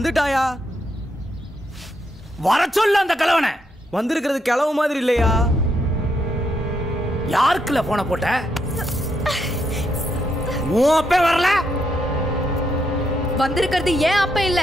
வந்துட்டாயா? வர சொல்ல அந்த கிழவனை வந்திருக்கிறது கிளவு மாதிரி இல்லையா? யாருக்குல போன போட்ட? உன் அப்பே வரல? வந்திருக்கிறது ஏன் அப்ப இல்ல.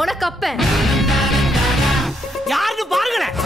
உனக்கு அப்பன் யாருன்னு பாருங்களேன்.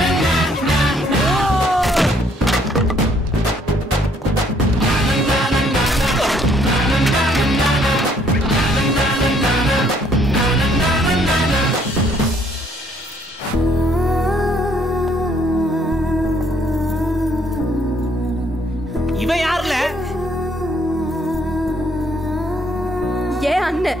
அண்ணன்.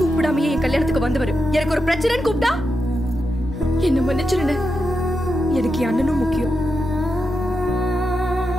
கூப்பிடாமையே என் கல்யாணத்துக்கு வந்தவர். எனக்கு ஒரு பிரச்சனைன்னு கூப்பிட்டா? என்ன மன்னிச்சிருங்க. எனக்கு என் அண்ணனும் முக்கியம்.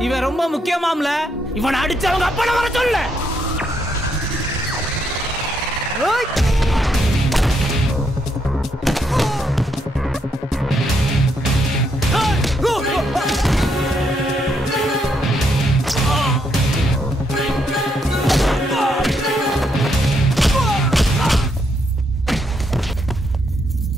இவன் ரொம்ப முக்கியமாம்ல. இவனை அடிச்சு அவங்க அப்பனை வர சொல்ல.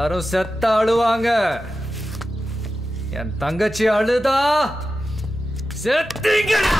எல்லாரும் செத்த அழுவாங்க. என் தங்கச்சி அழுதா? செத்தீங்கடா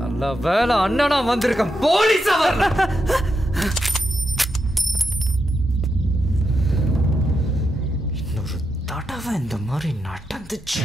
நல்ல வேலை அண்ணனா வந்திருக்கேன் போலீஸ் வரல இன்னொரு தடவை இந்த மாதிரி நடந்துச்சு.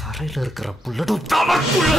தரையில் இருக்கிற புல்லடும் தமக்குள்ள